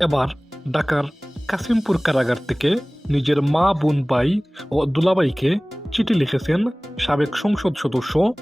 এবার ঢাকার কাসিমপুর কারাগার থেকে নিজের মা, বোন, ভাই ও দুলাবাইকে চিঠি লিখেছেন সাবেক সংসদ সদস্য,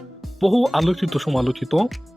বহু আলোচিত সমালোচিত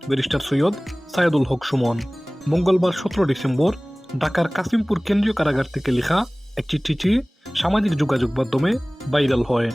ব্যারিস্টার সৈয়দ সায়েদুল হক সুমন। মঙ্গলবার সতেরো ডিসেম্বর ঢাকার কাসিমপুর কেন্দ্রীয় কারাগার থেকে লেখা একটি চিঠি সামাজিক যোগাযোগ মাধ্যমে ভাইরাল হয়।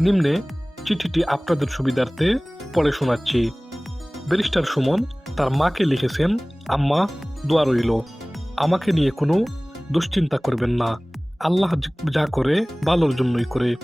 নিম্নে চিঠিটি আপনাদের সুবিধার্থে পড়ে শোনাচ্ছি। ব্যারিস্টার সুমন তার মাকে লিখেছেন, আম্মা, দোয়া রইল। আমাকে নিয়ে কোনো দুশ্চিন্তা করবেন না। আল্লাহ যা করে, ভালোর জন্যই করে।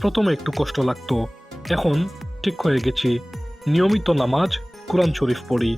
প্রথমে একটু কষ্ট লাগতো। এখন ঠিক হয়ে গেছি। নিয়মিত নামাজ, কোরআন শরীফ পড়ি।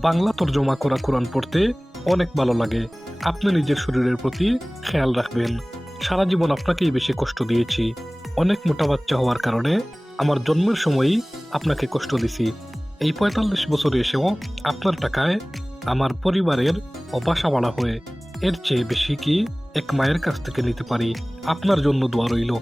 বাংলা তর্জমা করা কোরআন পড়তে অনেক ভালো লাগে। আপনি নিজের শরীরের প্রতি খেয়াল রাখবেন। সারা জীবন আপনাকেই বেশি কষ্ট দিয়েছি। অনেক মোটা বাচ্চা হওয়ার কারণে আমার জন্মের সময়ই আপনাকে কষ্ট দিছি। এই পঁয়তাল্লিশ বছরে এসেও আপনার টাকায় আমার পরিবারের অবাসা বাড়া হয়ে। এর চেয়ে বেশি কি এক মায়ের কাছ থেকে নিতে পারি? আপনার জন্য দোয়া রইল।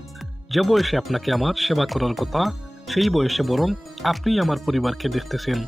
যে বয়সে আপনাকে আমার সেবা করার কথা, সেই বয়সে বরং আপনিই আমার পরিবারকে দেখতেছেন।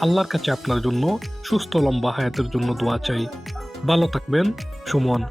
আল্লাহর কাছে আপনার জন্য সুস্থ লম্বা হায়াতের জন্য দোয়া চাই। ভালো থাকবেন, সুমন।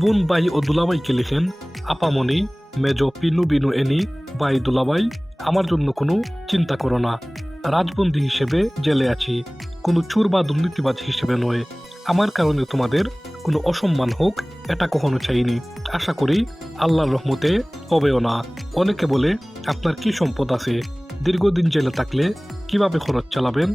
বোন বাই ও দুলাবাইকে লিখেন, আপামনি মেজ পিনু বিনু এনি বাই দুলাবাই আমার জন্য কোনো চিন্তা করো না। রাজবন্দী হিসেবে জেলে আছি। কোনো চোর বা দুর্নীতিবাজ হিসেবে নয়। আমার কারণে তোমাদের কোনো অসম্মান হোক, এটা কখনো চাইনি। আশা করি আল্লাহর রহমতে হবেও না। অনেকে বলে, আপনার কি সম্পদ আছে? দীর্ঘদিন জেলে থাকলে কীভাবে খরচ চালাবেন?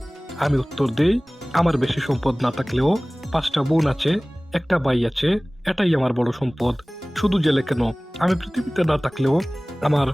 আমি উত্তর দেই, আমার বেশি সম্পদ না থাকলেও পাঁচটা বোন আছে, একটা ভাই আছে, এটাই আমার বড় সম্পদ। শুধু জেলে কেন? আমি পৃথিবীতে না থাকলেও আমার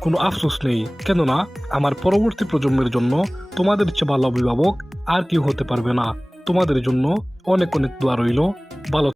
কোনো আফসোস নেই। কেননা, আমার পরবর্তী প্রজন্মের জন্য তোমাদের চেয়ে ভালো অভিভাবক আর কেউ হতে পারবে না। তোমাদের জন্য অনেক অনেক দোয়া রইল। ভালো